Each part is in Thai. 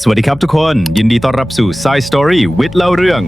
สวัสดีครับทุกคน ยินดีต้อนรับสู่ Side Story with เล่าเรื่อง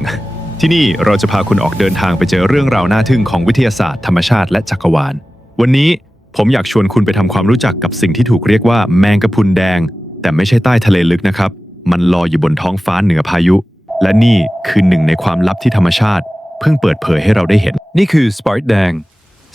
ที่นี่เราจะพาคุณออกเดินทางไปเจอเรื่องราวน่าทึ่งของวิทยาศาสตร์ธรรมชาติและจักรวาล วันนี้ผมอยากชวนคุณไปทำความรู้จักกับสิ่งที่ถูกเรียกว่าแมงกะพรุนแดง แต่ไม่ใช่ใต้ทะเลลึกนะครับ มันลอยอยู่บนท้องฟ้าเหนือพายุ และนี่คือหนึ่งในความลับที่ธรรมชาติ เพิ่งเปิดเผยให้เราได้เห็น นี่คือสปาร์ตแดง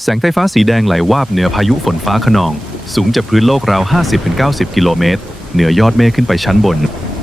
แสงไฟฟ้าสีแดงไหลวาบเหนือพายุฝนฟ้าขนอง สูงจากพื้นโลกราว 50-90 กิโลเมตร เหนือยอดเมฆขึ้นไปชั้นบน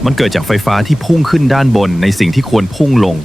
มันเกิดจากไฟฟ้าที่พุ่งขึ้นด้านบนในสิ่งที่ควรพุ่งลง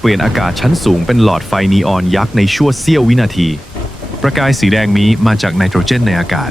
เปลี่ยนอากาศชั้นสูงเป็นหลอดไฟนีออนยักษ์ในชั่วเสี้ยววินาที ประกายสีแดงนี้มาจากไนโตรเจนในอากาศ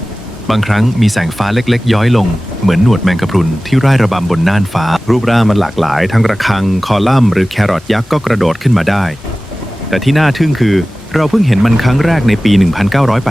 บางครั้งมีแสงฟ้าเล็กๆ ย้อยลง เหมือนหนวดแมงกะพรุนที่ร่ายระบำบนน่านฟ้า รูปร่างมันหลากหลาย ทั้งระฆัง คอลัมน์หรือแครอทยักษ์ก็กระโดดขึ้นมาได้ แต่ที่น่าทึ่งคือ เราเพิ่งเห็นมันครั้งแรกในปี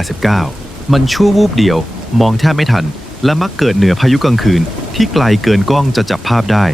1989 มันชั่ววูบเดียว มองแทบไม่ทัน และมักเกิดเหนือพายุกลางคืน ที่ไกลเกินกล้องจะจับภาพได้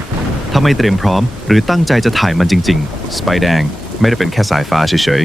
ถ้าไม่เตรียมพร้อม หรือตั้งใจจะถ่ายมันจริง ๆ สไปแดงไม่ได้เป็นแค่สายฟ้าเฉย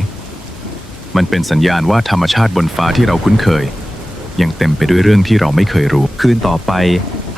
ๆ มันเป็นสัญญาณว่าธรรมชาติบนฟ้าที่เราคุ้นเคย ยังเต็มไปด้วยเรื่องที่เราไม่เคยรู้ คืนต่อไป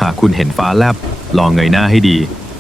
หากคุณเห็นฟ้าแลบลองเงยหน้าให้ดี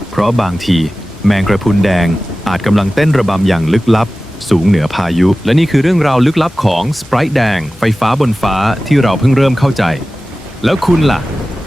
เพราะบางที แมงกระพรุนแดงอาจกำลังเต้นระบำอย่างลึกลับ สูงเหนือพายุ และนี่คือเรื่องราวลึกลับของสไปร์แดง ไฟฟ้าบนฟ้าที่เราเพิ่งเริ่มเข้าใจ แล้วคุณล่ะ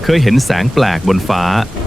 เคยเห็นแสงแปลกบนฟ้า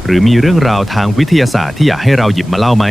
หรือมีเรื่องราวทางวิทยาศาสตร์ที่อยากให้เราหยิบมาเล่าไหม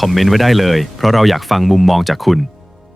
คอมเมนต์ไว้ได้เลย เพราะเราอยากฟังมุมมองจากคุณ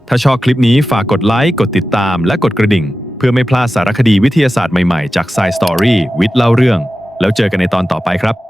ถ้าชอบคลิปนี้ฝากกดไลค์กดติดตามและกดกระดิ่ง เพื่อไม่พลาดสารคดีวิทยาศาสตร์ใหม่ๆจาก Science Story วิทย์เล่าเรื่อง แล้วเจอกันในตอนต่อไปครับ